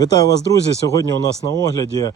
Вітаю вас, друзі! Сьогодні у нас на огляді е,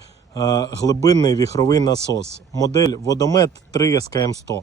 глибинний віхровий насос. Модель водомет 3 skm 100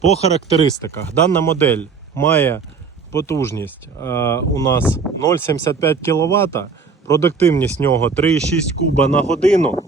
По характеристиках дана модель має потужність е, у нас 0,75 кВт, продуктивність нього 3,6 куба на годину,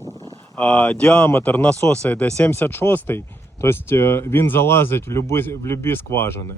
діаметр насоса йде 76 тобто е, він залазить в любі, скважини.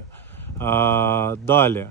Далі.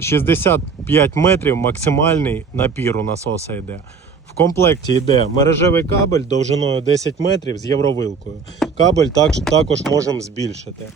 65 метрів максимальний напір у насоса йде. В комплекті йде мережевий кабель довжиною 10 метрів з євровилкою. Кабель також, також можемо збільшити.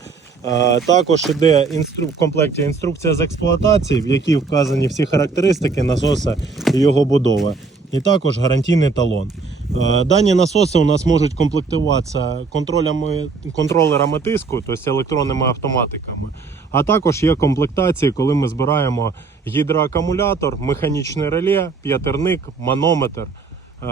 Також йде інстру... в комплекті інструкція з експлуатації, в якій вказані всі характеристики насоса і його будови. І також гарантійний талон. Е, Дані насоси у нас можуть комплектуватися контролями, контролерами тиску, тобто електронними автоматиками. А також є комплектації, коли ми збираємо гідроакумулятор, механічне реле, п'ятерник, манометр е,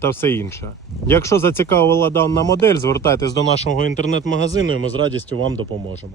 та все інше. Якщо зацікавила дана модель, звертайтесь до нашого інтернет-магазину і ми з радістю вам допоможемо.